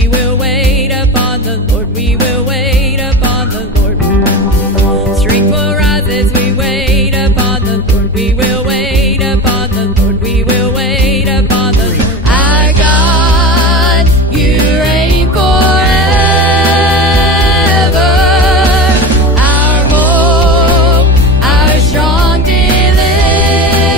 we will wait.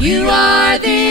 You are the